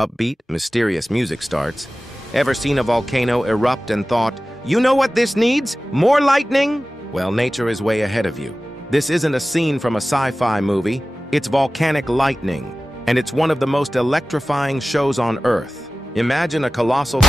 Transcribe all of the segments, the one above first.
Upbeat, mysterious music starts. Ever seen a volcano erupt and thought, you know what this needs? More lightning? Well, nature is way ahead of you. This isn't a scene from a sci-fi movie. It's volcanic lightning, and it's one of the most electrifying shows on Earth. Imagine a colossal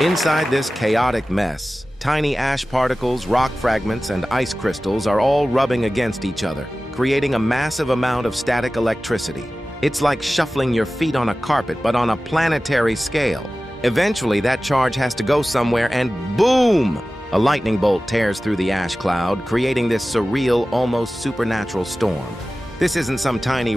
Inside this chaotic mess, tiny ash particles, rock fragments, and ice crystals are all rubbing against each other, creating a massive amount of static electricity. It's like shuffling your feet on a carpet, but on a planetary scale. Eventually, that charge has to go somewhere, and boom! A lightning bolt tears through the ash cloud, creating this surreal, almost supernatural storm. This isn't some tiny,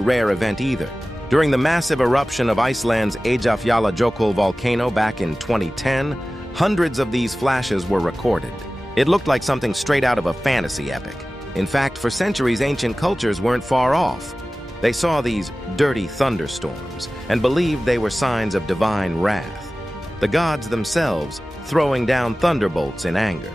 rare event either. During the massive eruption of Iceland's Eyjafjallajökull volcano back in 2010, hundreds of these flashes were recorded. It looked like something straight out of a fantasy epic. In fact, for centuries, ancient cultures weren't far off. They saw these dirty thunderstorms and believed they were signs of divine wrath, the gods themselves throwing down thunderbolts in anger.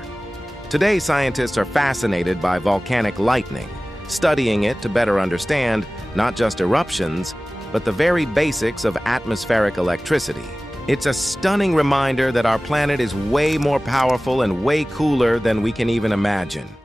Today, scientists are fascinated by volcanic lightning, studying it to better understand not just eruptions, but the very basics of atmospheric electricity. It's a stunning reminder that our planet is way more powerful and way cooler than we can even imagine.